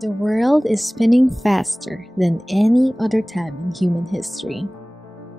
The world is spinning faster than any other time in human history.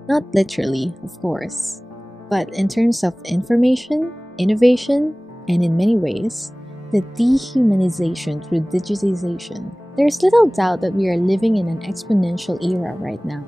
Not literally, of course, but in terms of information, innovation, and in many ways, the dehumanization through digitization. There's little doubt that we are living in an exponential era right now.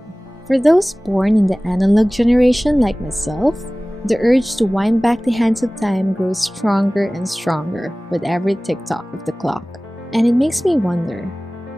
For those born in the analog generation like myself, the urge to wind back the hands of time grows stronger and stronger with every tick tock of the clock. And it makes me wonder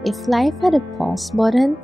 if life had a pause button,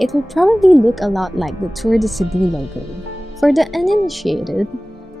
it would probably look a lot like the Tour de Cebu logo. For the uninitiated,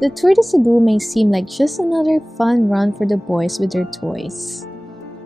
the Tour de Cebu may seem like just another fun run for the boys with their toys.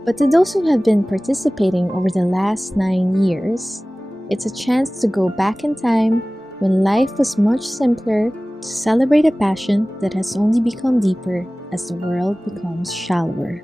But to those who have been participating over the last nine years, it's a chance to go back in time when life was much simpler to celebrate a passion that has only become deeper as the world becomes shallower.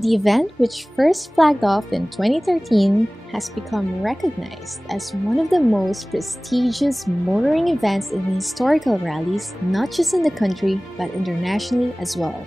The event, which first flagged off in 2013, has become recognized as one of the most prestigious motoring events in historical rallies, not just in the country but internationally as well,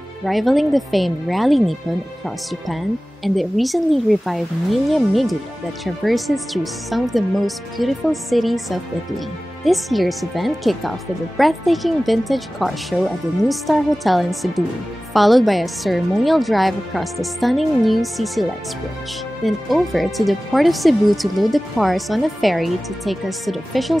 rivaling the famed Rally Nippon across Japan and the recently revived Mille Miglia that traverses through some of the most beautiful cities of Italy. This year's event kicked off with a breathtaking vintage car show at the Nustar Hotel in Cebu, followed by a ceremonial drive across the stunning new CC Bridge, then over to the port of Cebu to load the cars on a ferry to take us to the official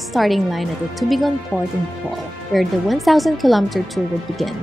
starting line at the Tubigon port in Bohol, where the 1,000 kilometer tour would begin.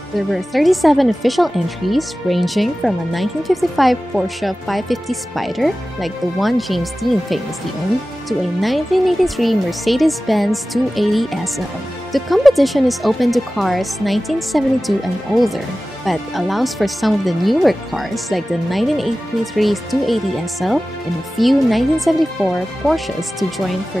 There were 37 official entries, ranging from a 1955 Porsche 550 Spider, like the one James Dean famously owned, to a 1983 Mercedes-Benz 280 SL. The competition is open to cars 1972 and older, but allows for some of the newer cars like the 1983 280 SL and a few 1974 Porsches to join for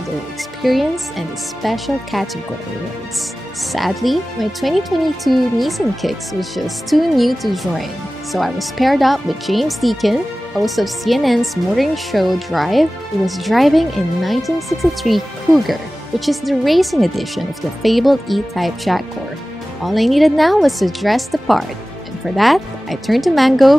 the experience and the special category awards. Sadly, my 2022 Nissan Kicks was just too new to join, so I was paired up with James Deakin, host of CNN's motoring show Drive, who was driving a 1963 Kougar, which is the racing edition of the fabled E-Type Jaguar. All I needed now was to dress the part, for that, I turned to Mango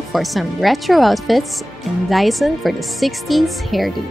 for some retro outfits and Dyson for the 60s hairdo.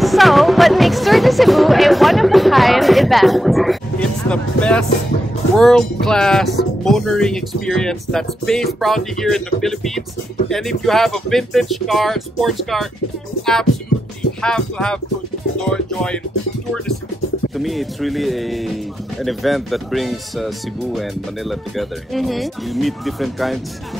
So, what makes Tour de Cebu a one-of-a-kind event? It's the best world-class motoring experience that's based proudly here in the Philippines. And if you have a vintage car, sports car, you absolutely have to have to join Tour de Cebu. To me, it's really a an event that brings uh, Cebu and Manila together. Mhm. You meet different kinds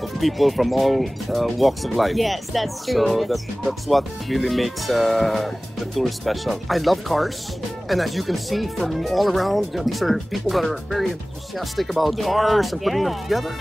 of people from all uh, walks of life. Yes, that's true. So That's that, that's what really makes uh, the tour special. I love cars, and as you can see from all around, you know, these are people that are very enthusiastic about Yeah, cars and putting them together.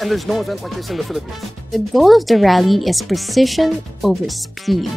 And there's no event like this in the Philippines. The goal of the rally is precision over speed.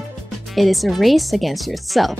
It is a race against yourself,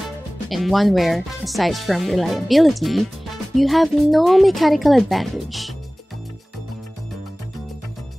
and one where, aside from reliability, you have no mechanical advantage.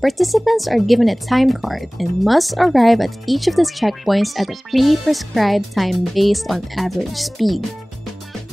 Participants are given a time card and must arrive at each of the checkpoints at a pre-prescribed time based on average speed.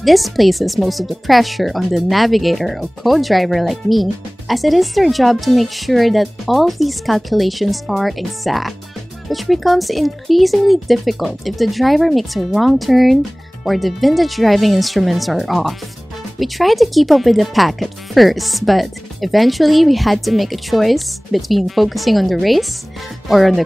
This places most of the pressure on the navigator or co-driver like me, as it is their job to make sure that all these calculations are exact, which becomes increasingly difficult if the driver makes a wrong turn or the vintage driving instruments are off. We tried to keep up with the pack at first, but eventually we had to make a choice between focusing on the race or on the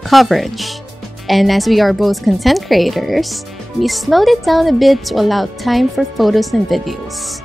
coverage. And as we are both content creators, we slowed it down a bit to allow time for photos and videos.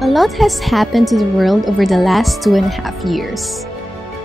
A lot has happened to the world over the last two and a half years.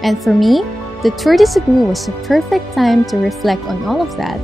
And for me, the Tour de Cebu was a perfect time to reflect on all of that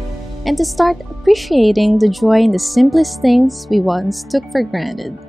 and to start appreciating the joy in the simplest things we once took for granted.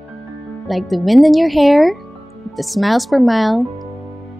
Like the wind in your hair, the smiles per mile,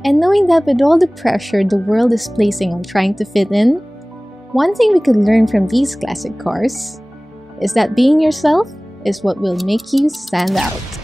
and knowing that with all the pressure the world is placing on trying to fit in, one thing we could learn from these classic cars is that being yourself is what will make you stand out.